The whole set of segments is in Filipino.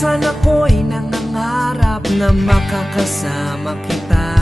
Minsan ako'y nangangarap na makakasama kita.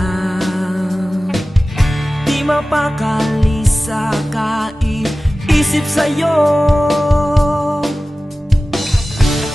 Di mapakali sa kaisip sa'yo.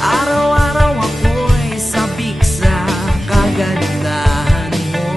Araw-araw ako'y sabik sa kagandahan mo.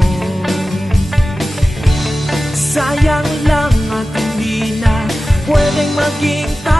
Sayang lang at hindi na pwedeng maging tayo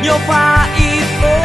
nyo pa ito.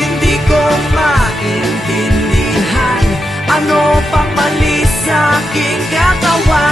Hindi ko maintindihan. Ano pang mali sa aking katawan?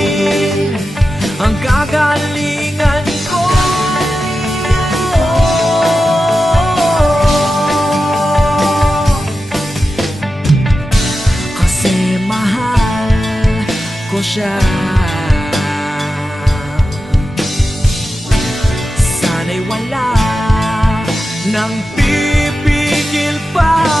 Nang pipigil pa.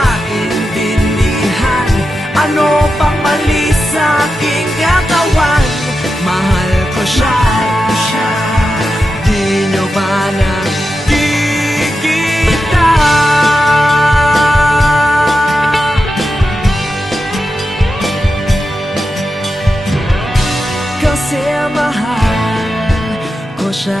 siya.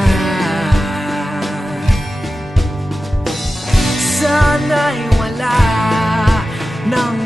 Sana'y wala nang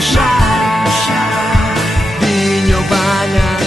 shine, shine in your banana.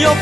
you'll